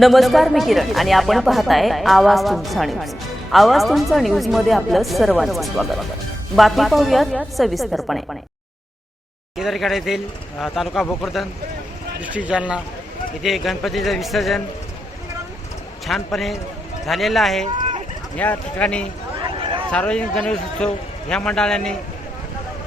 नमस्कार मी किरण आणि आपण पाहताय आवाज तुमचा न्यूज आवाज तुमचा न्यूजमध्ये आपलं सर्वांचं स्वागत. बातमी पाहूयात सविस्तरपणे. केदारखेडा येथील तालुका भोकरदन डिस्ट्रिक्ट जालना. इथे गणपतीचं विसर्जन छानपणे झालेलं आहे. या ठिकाणी सार्वजनिक गणेशोत्सव ह्या मंडळाने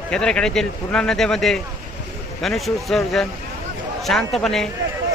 केदारखेडा येथील पूर्णा नदीमध्ये गणेश उत्सर्जन शांतपणे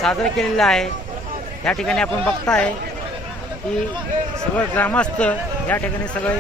साजरं केलेलं आहे. या ठिकाणी आपण बघताय की सगळं ग्रामस्थ या ठिकाणी सगळे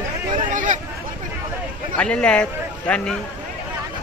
आलेले आहेत. त्यांनी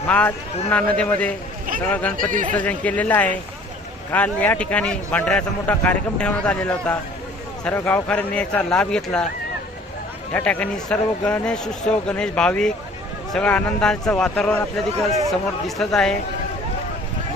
मा पूर्णा नदीमध्ये सगळं गणपती विसर्जन केलेलं आहे. काल या ठिकाणी भंडाऱ्याचा मोठा कार्यक्रम ठेवण्यात आलेला होता. सर्व गावकऱ्यांनी याचा लाभ घेतला. या ठिकाणी सर्व गणेश उत्सव गणेश भाविक सगळं आनंदाचं वातावरण आपल्या तिकडं समोर दिसत आहे.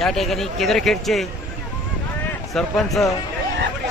या ठिकाणी केदरखेडचे सरपंच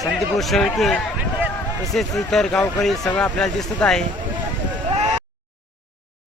संदीप शेळके तसेच इतर गावकरी सगळं आपल्याला दिसत आहे.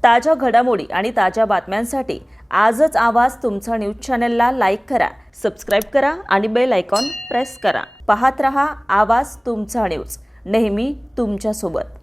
ताज्या घडामोडी आणि ताज्या बातम्यांसाठी आजच आवाज तुमचा न्यूज चॅनलला लाईक करा सबस्क्राईब करा आणि बेल आयकॉन प्रेस करा. पाहत रहा आवाज तुमचा न्यूज. नेहमी तुमच्यासोबत.